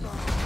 First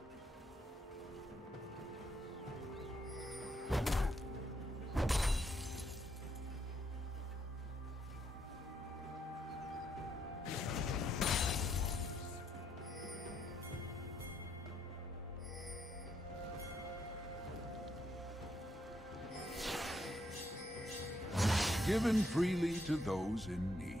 Given freely to those in need.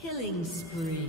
Killing spree.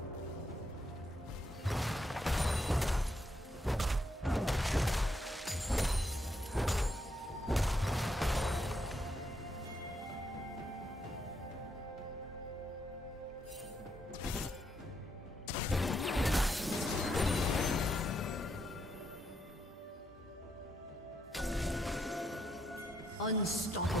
Unstoppable.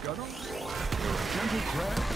Scuttle? Gentle crab?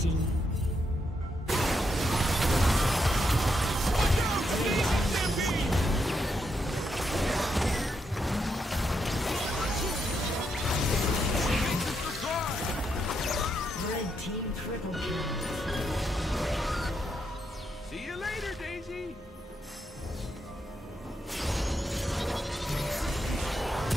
Dominating.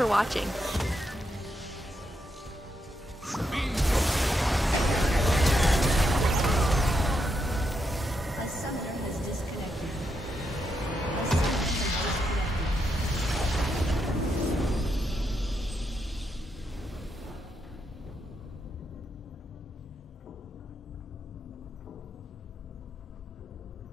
for watching.